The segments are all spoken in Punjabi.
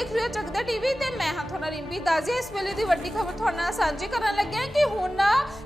ਦੇਖ ਰਹੇ ਹੋ ਟੀਵੀ ਤੇ ਮੈਂ ਹਾਂ ਤੁਹਾਡਾ ਰਿੰਪੀ ਦਾਜ਼ੀ। ਇਸ ਵੇਲੇ ਦੀ ਵੱਡੀ ਖਬਰ ਤੁਹਾਡੇ ਨਾਲ ਸਾਂਝੀ ਕਰਨ ਲੱਗਿਆ ਕਿ ਹੁਣ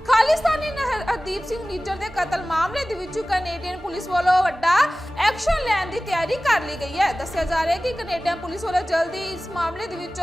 ਖਾਲਿਸਤਾਨੀ ਹਰਦੀਪ ਸਿੰਘ ਨੀਜਰ ਦੇ ਕਤਲ ਮਾਮਲੇ ਦੇ ਵਿੱਚ ਕੈਨੇਡੀਅਨ ਪੁਲਿਸ ਵੱਲੋਂ ਵੱਡਾ ਐਕਸ਼ਨ ਲੈਣ ਦੀ ਤਿਆਰੀ ਕਰ ਲਈ ਗਈ ਹੈ। ਦੱਸਿਆ ਜਾ ਰਿਹਾ ਕਿ ਕੈਨੇਡੀਅਨ ਪੁਲਿਸ ਵੱਲੋਂ ਜਲਦੀ ਇਸ ਮਾਮਲੇ ਦੇ ਵਿੱਚ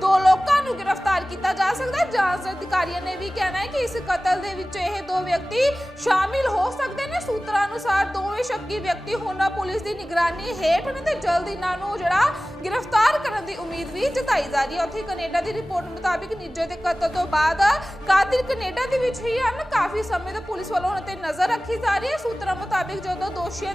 ਦੋ ਲੋਕਾਂ ਨੂੰ ਗ੍ਰਿਫਤਾਰ ਕੀਤਾ ਜਾ ਸਕਦਾ ਜਾਂਚ ਅਧਿਕਾਰੀਆਂ ਨੇ ਵੀ ਕਹਿਣਾ ਹੈ ਕਿ ਇਸ ਕਤਲ ਦੇ ਵਿੱਚ ਇਹ ਦੋ ਵਿਅਕਤੀ ਸ਼ਾਮਿਲ ਹੋ ਸਕਦੇ ਨੇ। ਸੂਤਰਾਂ ਅਨੁਸਾਰ ਦੋਵੇਂ ਸ਼ੱਕੀ ਵਿਅਕਤੀ ਹੁਣ ਪੁਲਿਸ ਦੀ ਨਿਗਰਾਨੀ ਹੇਠ ਨੇ ਤੇ ਜਲਦੀ ਇਹਨਾਂ ਨੂੰ ਜਿਹੜਾ ਗ੍ਰਿਫਤਾਰ ਉਮੀਦ ਵੀ ਜਤਾਈ ਜਾ ਰਹੀ ਹੈ। ਉੱਥੇ ਕੈਨੇਡਾ ਦੀ ਰਿਪੋਰਟ ਮੁਤਾਬਿਕ ਨਿੱਜਰ ਦੇ ਕਤਲ ਤੋਂ ਬਾਅਦ ਕਾਤਿਲ ਕੈਨੇਡਾ ਦੇ ਵਿੱਚ ਹੀ ਹਨ। ਕਾਫੀ ਸਮੇਂ ਤੋਂ ਪੁਲਿਸ ਵੱਲੋਂ ਉਹਨਾਂ ਤੇ ਨਜ਼ਰ ਰੱਖੀ ਜਾ ਰਹੀ ਹੈ। ਸੂਤਰਾਂ ਮੁਤਾਬਿਕ ਜਦੋਂ ਦੋਸ਼ੀਆਂ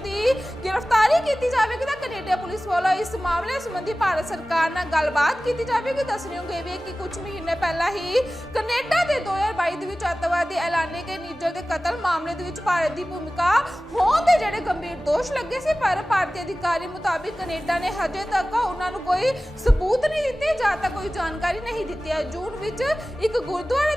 ਦੀ ਗ੍ਰਿਫਤਾਰੀ ਕੀਤੀ ਜਾਵੇਗੀ ਤਾਂ ਕੈਨੇਡਾ ਪੁਲਿਸ ਵੱਲੋਂ ਇਸ ਮਾਮਲੇ ਸੰਬੰਧੀ ਭਾਰਤ ਸਰਕਾਰ ਨਾਲ ਗੱਲਬਾਤ ਕੀਤੀ ਜਾਵੇਗੀ। ਦੱਸਣਯੋਗ ਇਹ ਵੀ ਕਿ ਕੁਝ ਮਹੀਨੇ ਪਹਿਲਾਂ ਹੀ ਕੈਨੇਡਾ ਦੇ 2022 ਦੇ ਵਿੱਚ ਅੱਤਵਾਦੀ ਐਲਾਨੇ ਗਏ ਨਿੱਜਰ ਦੇ ਕਤਲ ਮਾਮਲੇ ਦੇ ਵਿੱਚ ਭਾਰਤ ਦੀ ਭੂਮਿਕਾ ਹੋਣ ਦੇ ਜਿਹੜੇ ਗੰਭੀਰ ਦੋਸ਼ ਲੱਗੇ ਸੀ। ਪਰ ਭਾਰਤੀ ਅਧਿਕਾਰੀ ਮੁਤਾਬਿਕ ਕੈਨੇਡਾ ਨੇ ਹਜੇ ਤੱਕ ਉਹਨਾਂ ਨੂੰ ਕੋਈ ਸਬੂਤ ਨਹੀਂ ਦਿੱਤੇ, ਜਾਂ ਤੱਕ ਕੋਈ ਜਾਣਕਾਰੀ ਨਹੀਂ ਦਿੱਤੀ। ਹੈ ਜੂਨ ਵਿੱਚ ਇੱਕ ਗੁਰਦੁਆਰੇ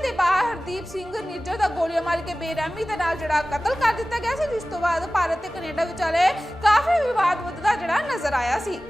ਦੇ ਬਾਹਰ ਹਰਦੀਪ ਸਿੰਘ ਨਿੱਜਰ ਦਾ ਗੋਲੀਆਂ ਮਾਰ ਕੇ ਬੇਰਹਿਮੀ ਦੇ ਨਾਲ ਜਿਹੜਾ ਕਤਲ ਕਰ ਦਿੱਤਾ ਗਿਆ ਸੀ, ਜਿਸ ਤੋਂ ਬਾਅਦ ਭਾਰਤ ਤੇ ਕੈਨੇਡਾ ਵਿਚਾਲੇ ਕਾਫੀ ਵਿਵਾਦ ਵੱਧਦਾ ਜਿਹੜਾ ਨਜ਼ਰ ਆਇਆ ਸੀ।